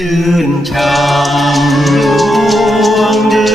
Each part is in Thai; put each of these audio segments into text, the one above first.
ยืนชามดวงเดื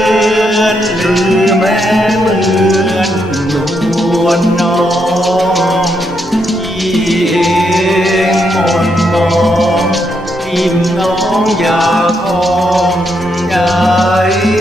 อนหรือแม่เหมือนนวลน้องที่เองมนมองทิมน้องอยากคองได้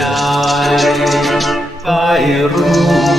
ใจใกล้รุ่ง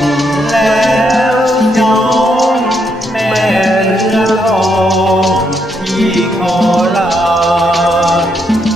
แล้วน้องแม่เนื้อทองที่ขอลา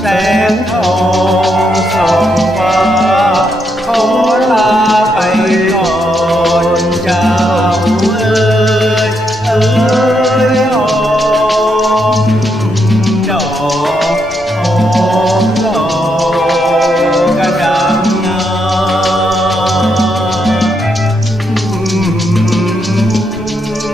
แสงทอง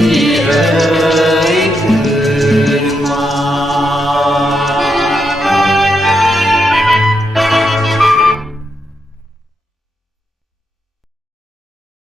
你的。